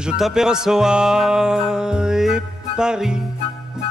je t'aperçois et Paris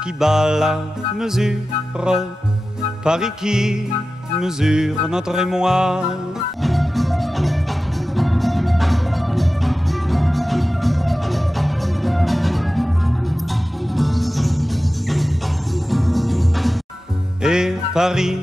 qui bat la mesure, Paris qui mesure notre émoi. Et Paris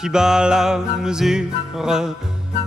qui bat la mesure.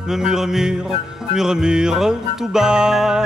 Me murmure, murmure tout bas.